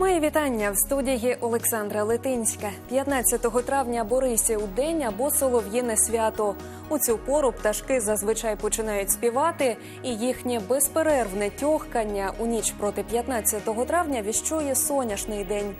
Мої вітання в студії Олександра Литинська. 15 травня Борисів день або Солов'їне свято. У цю пору пташки зазвичай починають співати, і їхнє безперервне тьохкання у ніч проти 15 травня віщує сонячний день.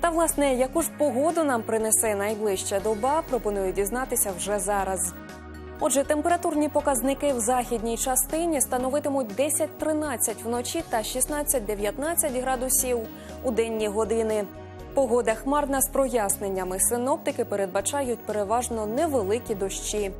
Та власне, яку ж погоду нам принесе найближча доба, пропоную дізнатися вже зараз. Отже, температурні показники в західній частині становитимуть 10-13 вночі та 16-19 градусів у денні години. Погода хмарна з проясненнями. Синоптики передбачають переважно невеликі дощі.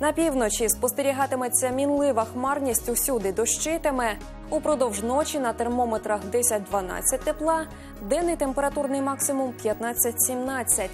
На півночі спостерігатиметься мінлива хмарність усюди дощитиме. Упродовж ночі на термометрах 10-12 тепла, денний температурний максимум 15-17.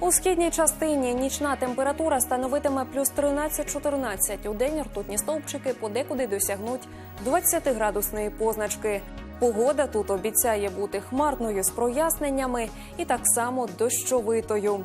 У східній частині нічна температура становитиме плюс 13-14. У день ртутні стовпчики подекуди досягнуть 20-градусної позначки. Погода тут обіцяє бути хмарною з проясненнями і так само дощовитою.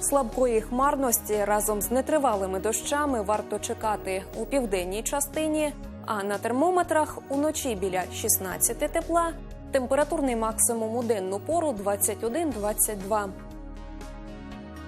Слабкої хмарності разом з нетривалими дощами варто чекати у південній частині, а на термометрах уночі біля 16 тепла, температурний максимум у денну пору 21-22.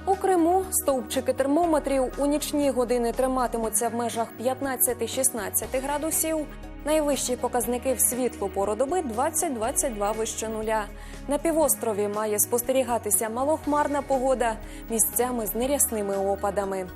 У Криму стовпчики термометрів у нічні години триматимуться в межах 15-16 градусів. Найвищі показники в світлу пору доби 20-22 вище нуля. На півострові має спостерігатися малохмарна погода місцями з нерясними опадами.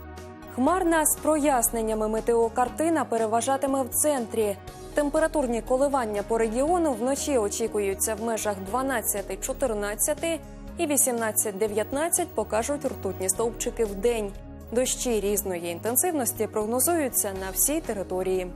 Хмарна з проясненнями метеокартина переважатиме в центрі. Температурні коливання по регіону вночі очікуються в межах 12-14 і 18-19 покажуть ртутні стовпчики в день. Дощі різної інтенсивності прогнозуються на всій території.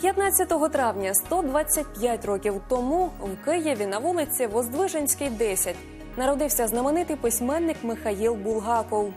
15 травня 125 років тому в Києві на вулиці Воздвиженській, 10 народився знаменитий письменник Михаїл Булгаков.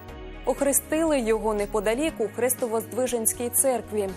Охрестили його неподалік у Христово-Здвиженській церкві.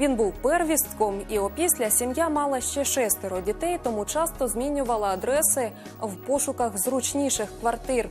Він був первістком, і опісля сім'я мала ще шестеро дітей, тому часто змінювала адреси в пошуках зручніших квартир.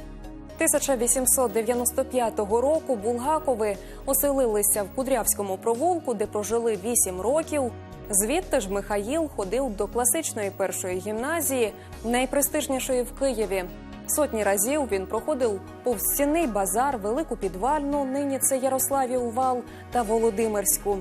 1895 року Булгакови оселилися в Кудрявському провулку, де прожили 8 років. Звідти ж Михаїл ходив до класичної першої гімназії, найпрестижнішої в Києві. Сотні разів він проходив повстінний базар, велику підвальну, нині це Ярославів вал та Володимирську.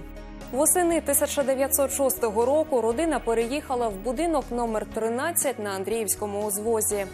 Восени 1906 року родина переїхала в будинок номер 13 на Андріївському узвозі.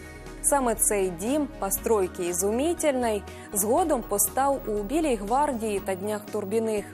Саме цей дім, постройки ізумітельний, згодом постав у Білій гвардії та Днях Турбіних.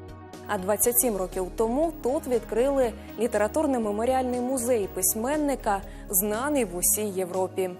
А 27 років тому тут відкрили літературно-меморіальний музей письменника, знаний в усій Європі.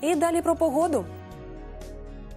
І далі про погоду.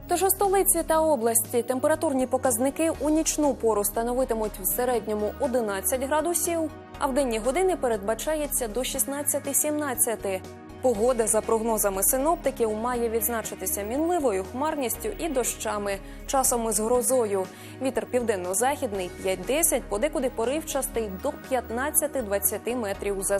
Тож у столиці та області температурні показники у нічну пору становитимуть в середньому 11 градусів, а в денні години передбачається до 16-17. Погода, за прогнозами синоптиків, має відзначитися мінливою хмарністю і дощами, часом із грозою. Вітер південно-західний 5-10, подекуди поривчастий до 15-20 метрів за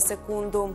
секунду.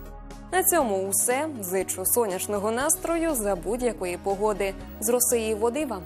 На цьому усе. Зичу сонячного настрою за будь-якої погоди. З Росії води вам.